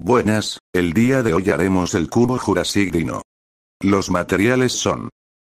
Buenas, el día de hoy haremos el cubo Jurassic Los materiales son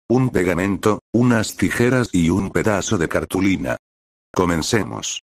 un pegamento, unas tijeras y un pedazo de cartulina. Comencemos.